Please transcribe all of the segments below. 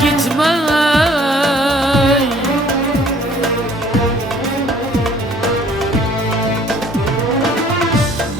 gitme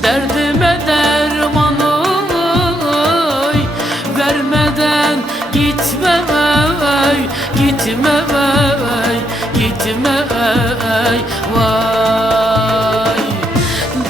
Derdime derman oy gitme Gitme Gitme Vay.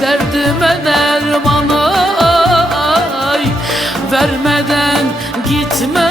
Derdime derman oy Vermeden gitme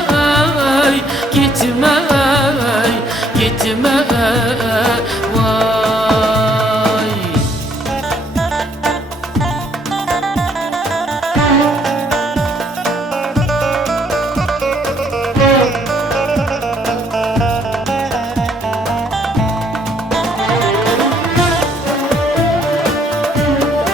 gitme gitme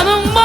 canım var.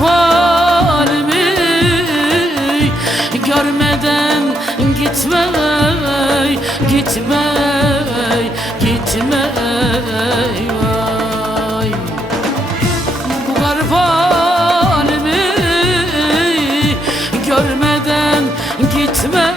halimi Görmeden gitme Gitme Gitme. Bu garip Görmeden gitme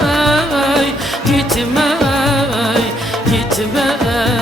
Gitme Gitme